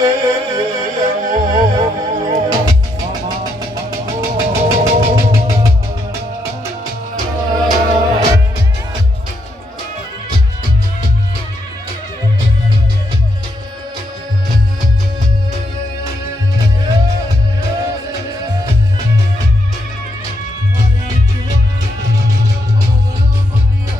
Yeah.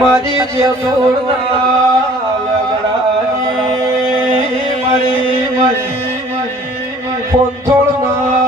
મારી જે સોળના લગડાની મારી મારી પોથોળના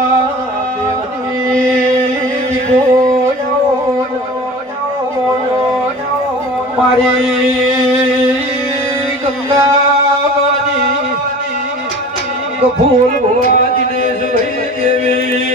મારી ગંગાવાની ફૂલ ભુવા દિનેશ ભાઈ દેવી.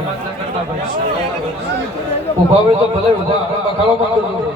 અવાજ ન કરતા ભાઈ અવાજ ન કરતા ભાઈ ઊભા હોય તો ભલે ઊભા આપણે બખાડો પણ કરજો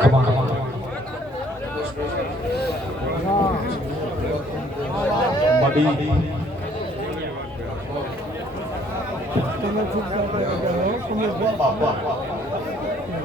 ખમા ખમા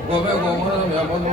ગમે ગોમાના મહેમાનો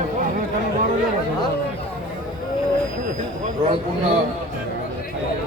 રણપુરના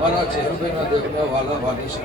મારા ચેહરભાઈના દેવના વાલા વાલી છે.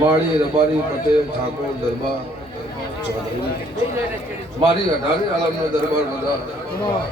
માળી રબારી પટેલ ઠાકોર દરબાર. મારી અઢારે આલમનો દરબાર બધા.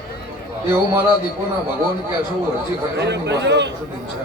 એવું મારા દીપોના ભગવાન કે શું હજી માતા પ્રસિદ્ધ છે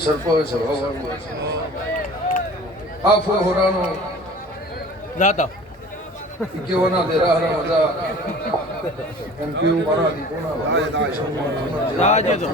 સરપંચ સભાવાળું આ ફૂલ હોરાનો જાતા કેવાના દેરાહરા બધા એમપી મારા દીપોના રાજે તો.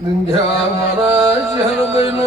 મારા શહેર બહેનો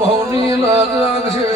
ભાવની લાજ રાખશે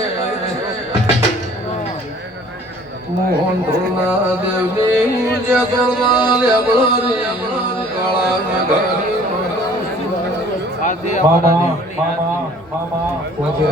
મોહન ઢોલના દેવની જ્યાં તોડવા લેબડાની કાળા મેઘાની મામા મામા મામા પહોંચે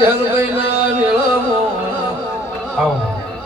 મારા ચાર આવો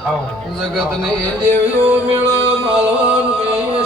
આવો જગતની દેવીઓ મેળા માલવાન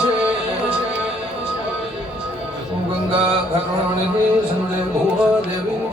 છે? ગંગા ઘટોણી સંજય ભુવા દેવી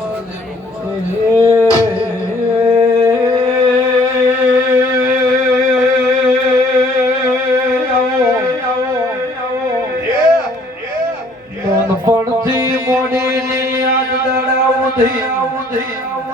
પડતી મોડી ની આગ દડાવધી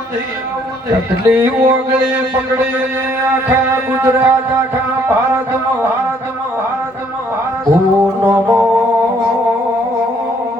તટલી ઓગળી પકડી આખા ગુજરાત આખા ભારતમાં ભારતમાં ભારતમાં હું નમો.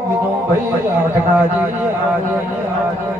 વિનોભાઈ આખનાજી આજે આજે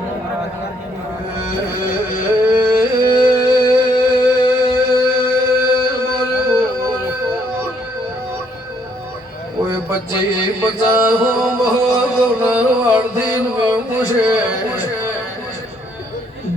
પૂછે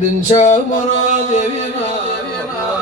દિનશા મારા દેવીના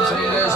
શ્રી રાજ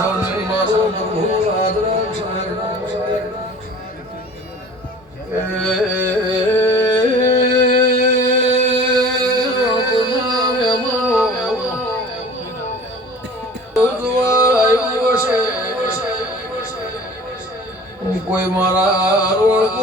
કોઈ મારા રોડ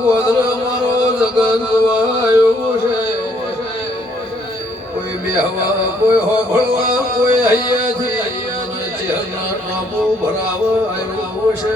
ગોધરા મારો જગત જોવાયો છે. કોઈ બે હવા કોઈ હોભળવા કોઈ હૈયાથી ચહેરના ટાપુ ભરાવ આવ્યો છે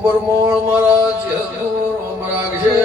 પરમોણ મારા ચહેરો રામ રાખશે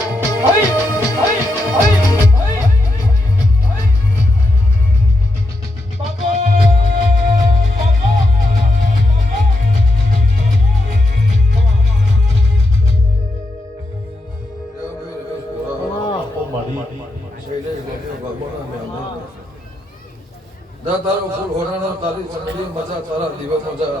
દા તારો ફૂલ હોરાનો તારી સંધી મજા તારા દીવ મજા.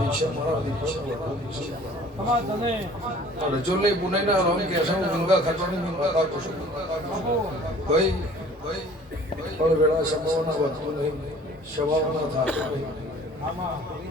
દીક્ષા મારા દીક્ષા રજોલી પુનેના રોમ કેશવ ગંગા ખટોની ગંગા કાપુ છું કોઈ પણ વેળા સંભાવના વધતું નહીં સંભાવના થતું નહીં.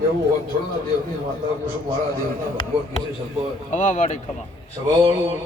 એવું હોત થોડા દેવની માતા કુસુમ મારા દેવના ભગવત વિશે સંભાવ. ખમા વાળી ખમા. સ્વભાવવાળું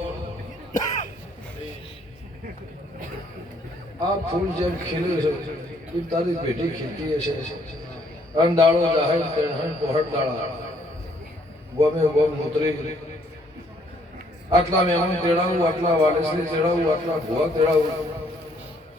આ ફૂલ જેમ ખીલે છે. એ તારી પેઢી ખીલતી હશે. અનદાળો જાહેર તેણ પહોળ દાળા ગોમે ગોમ નોતરી આટલા મહેમાન તેડાવું, આટલા વાલેસરી તેડાવું, આટલા ભૂવા તેડાવું.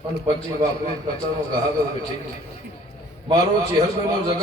અને પચી વાપરી પચાનો ગહાગર બેઠી મારો ચેહરનો જગત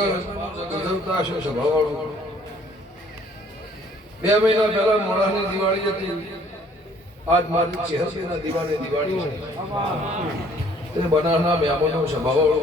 ઉજવતા હશે સ્વભાવવાળું બે મહિના પહેલા મોડાની દિવાળી હતી. આજ મારી ચેહરસીના દિવાળી દિવાળી છે. તે બનારના મહેમાનો સ્વભાવવાળો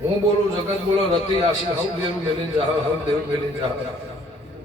હું બોલું, જગત બોલો, રતિ આશી, હવ દેવું મેલી જાહ, હવ દેવું મેલી જાહ.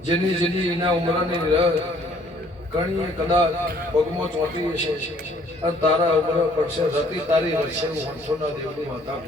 જેની જેની એના ઉમરાની રહ કણીએ કદાચ પગમાં ચોંટી હશે. અને તારા ઉમર પડશે, રતિ તારી હશે હું હંસોના દેવની માતા.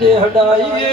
દેહડાઈએ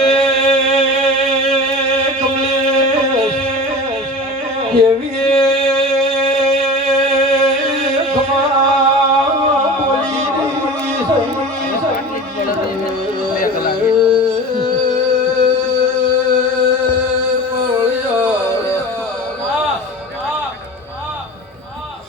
દેવીએ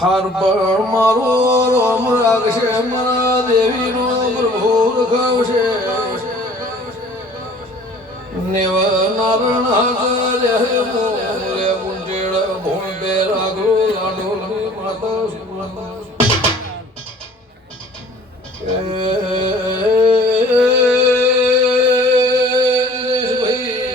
હાર પણ મારો રોમ રાખશે મારા દેવીનો પ્રભુ રખાવશે.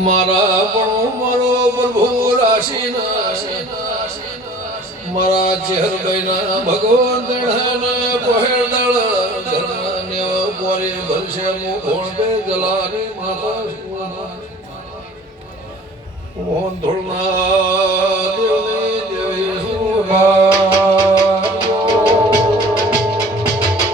મારા પણ મારો પ્રભુ હસીન મારા ચહેર બૈના ભગવાન દળન પહેર દળ ધર્મને પોરે ભરશે મુ ભોણ